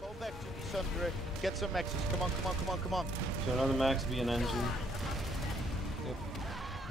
Fall back to the Sunderer. Get some maxes. Come on, come on, come on, come on. So another max, be an engine.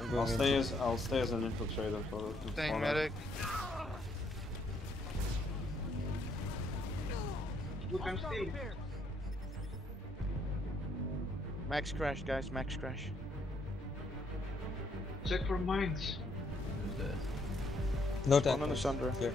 I'm I'll stay as I'll stay as an infiltrator for the Staying for medic. Max crash, guys. Max crash. Check for mines. No One tank. on the Sunderer. Clear.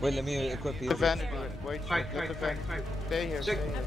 Wait, let me equip you. The. Wait, Fight, fight, van. fight, fight. Stay here. Check. Stay here.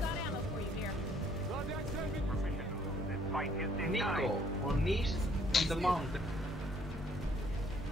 Nico, on east on the mountain.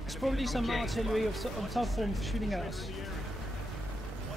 There's probably some Okay. artillery of, so- on top form shooting at us.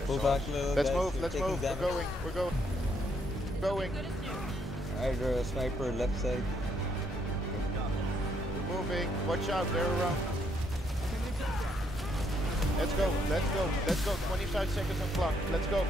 Pull back a little. Let's guys, move. we're Let's taking move. We're going. We're going. Going. Either a sniper left side. We're moving. Watch out. They're around. Let's go. Let's go. Let's go. 25 seconds on clock. Let's go.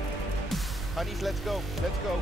Honeys, let's go. Let's go.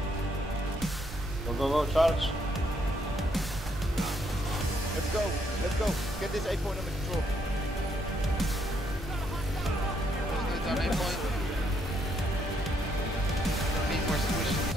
Go go go charge. Let's go. Let's go. Get this A point under control. Let's do it on A point. Need more solutions.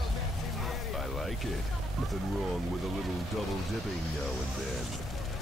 I like it. Nothing wrong with a little double dipping now and then.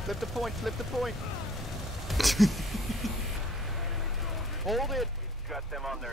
Flip the point. Flip the point. Hold it.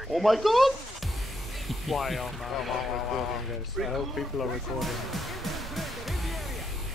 Oh my god! Why am I not recording this? I hope people are recording.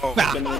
Oh, oh my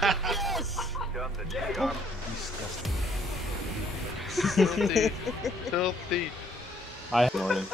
god. Yes! Disgusting! Filthy. Filthy. I ignored it.